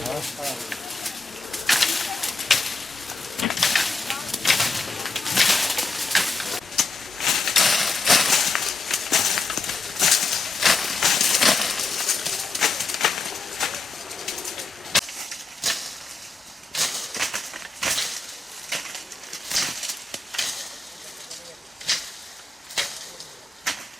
Nossa.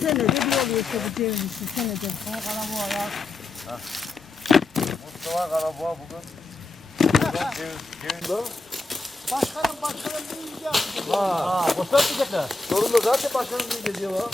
Senede bir oluyor işte bu ceviz işi senede. Mustafa Karaboğa bugün ceviz, ceviz. Başkanım başkanım büyüyeceğim. Ha, boşver diyecekler. Sorun da zaten başkanım büyüyeceğim ha.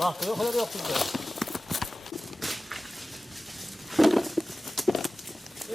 Lahta yok, öyle de yok bizde.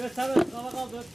Evet, Servet, kafa kaldır.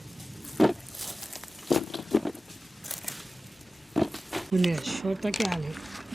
Güneş oradaki hali. Abi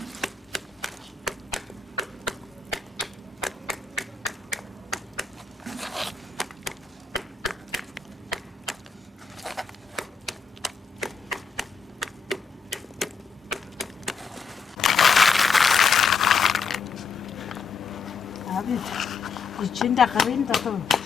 içinde kırayım da dur.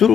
Dur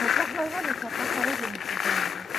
Sokaklar var ya sokaklara dönüştü.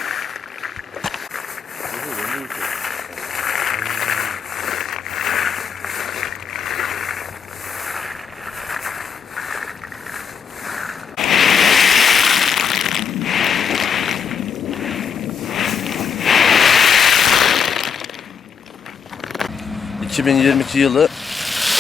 2022 yılı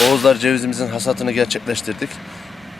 Oğuzlar cevizimizin hasatını gerçekleştirdik.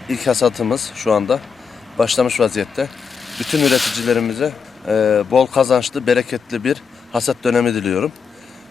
İlk hasatımız şu anda başlamış vaziyette. Bütün üreticilerimize e, bol kazançlı, bereketli bir hasat dönemi diliyorum.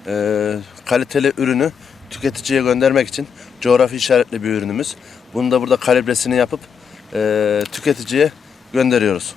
E, kaliteli ürünü tüketiciye göndermek için coğrafi işaretli bir ürünümüz. Bunu da burada kalibresini yapıp e, tüketiciye gönderiyoruz.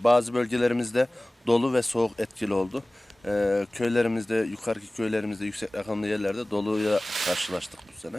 Bazı bölgelerimizde dolu ve soğuk etkili oldu. Ee, köylerimizde, yukarıki köylerimizde, yüksek rakamlı yerlerde doluya karşılaştık bu sene.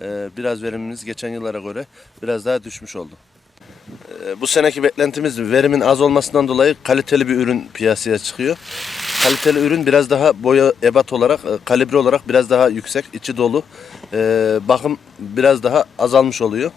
Ee, biraz verimimiz geçen yıllara göre biraz daha düşmüş oldu. Ee, bu seneki beklentimiz verimin az olmasından dolayı kaliteli bir ürün piyasaya çıkıyor. Kaliteli ürün biraz daha boya ebat olarak, e, kalibre olarak biraz daha yüksek, içi dolu. Ee, bakım biraz daha azalmış oluyor.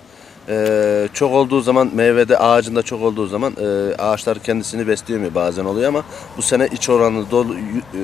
Ee, çok olduğu zaman meyvede ağacında çok olduğu zaman e, ağaçlar kendisini besleyemiyor bazen oluyor ama bu sene iç oranı dolu e,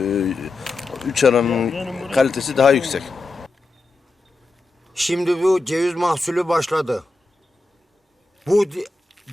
üç oranının kalitesi daha yüksek. Şimdi bu ceviz mahsulü başladı. Bu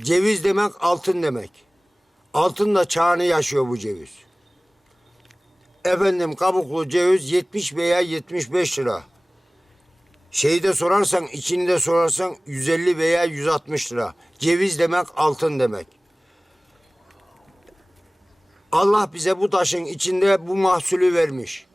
ceviz demek altın demek. Altın da çağını yaşıyor bu ceviz. Efendim kabuklu ceviz 70 veya 75 lira. Şeyi de sorarsan, içini de sorarsan 150 veya 160 lira. Ceviz demek altın demek. Allah bize bu taşın içinde bu mahsulü vermiş.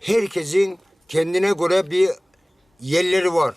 Herkesin kendine göre bir yerleri var.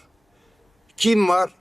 Kim var?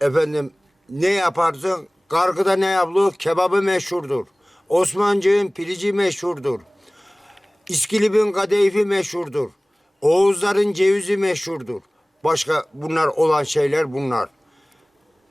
Efendim ne yaparsın? Kargıda ne yapılır? Kebabı meşhurdur. Osmancığın pilici meşhurdur. İskilip'in kadayıfı meşhurdur. Oğuzların cevizi meşhurdur. Başka bunlar olan şeyler bunlar.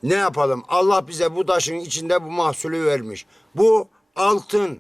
Ne yapalım? Allah bize bu taşın içinde bu mahsulü vermiş. Bu altın.